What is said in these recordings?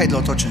حيد لوتوتشن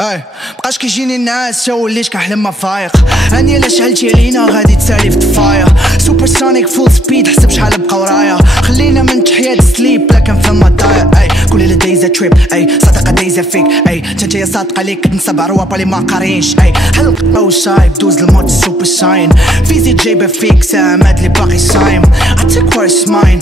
أي بقاش كيجيني الناس تا وليت كنحلم ما فايق. أني الا شعلتي علينا غادي تسالي في الفاير سوبر سونيك فول سبيد حسب شحال بقى ورايا خلينا من تحيات سليب لكن فما ضايع. أي كل ليله دايزه تريب أي صادقه دايزه فيك أي انت يا صادقه ليك نسى بعروه اللي ما قارينش. أي حلق أو شايب دوز الموت سوبر ساين فيزي جايبة فيك سامات اللي باقي صايم. اتك ورس ماين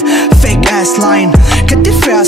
فيك اس لاين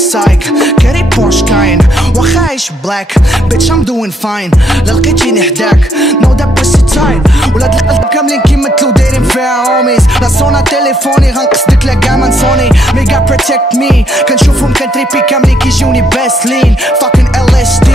فيها سايك كاري بورش كاين واخا عايش بلاك بيتش ام دوين فاين لا لقيتيني حداك نو ذات بوسي تايم ولاد القلب كاملين كيمثلو دايرين فيها هوميز لا صونا تليفوني غنقصدك لا كاع من صوني ميغا بروتكت مي كنشوفهم كنتريبي كاملين كيجوني بس لين fucking LSD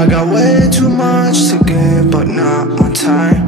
I got way too much to give but not my time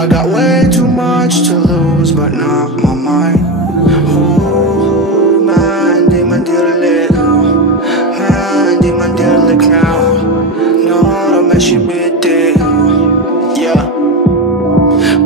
I got way too much to lose but not my mind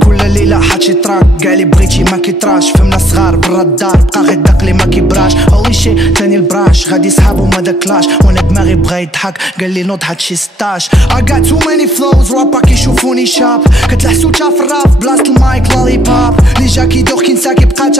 كل ليلة حد شي تراك قالي بغيتي ما كيطراش فهمنا صغار برا الدار بقى غير داق لي ما كيبراش هولي شي تاني البراش غادي صحابو ما داكلاش وأنا دماغي بغا يضحك قال لي نوض شي 16 I got too many flows رابا كيشوفوني شاب كتلحسو تا في الراب بلاصة المايك لولي بوب لي جا كيدوخ كينسى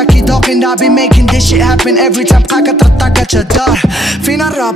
كيبقى تا كيدوخ and I be making this shit happen. Every time كتدار فينا الراب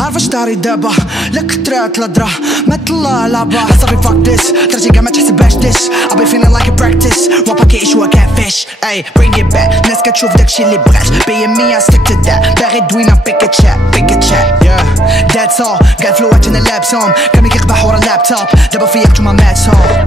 عارف اش داري دابا لك ترات الهضرة ما طلع لابا صافي فاك ديس درتي كاع ما تحسبهاش ديس I be feeling like a practice. رابا كيعيشوها كافيش اي bring it back. الناس كتشوف داكشي اللي بغات بيا ميا stick to that. باغي دوينا بيك a chat بيك a chat yeah that's all. قال فلوات أنا لابسهم كاملين كيقبحوا ورا اللابتوب دابا فيا نتوما ماتهم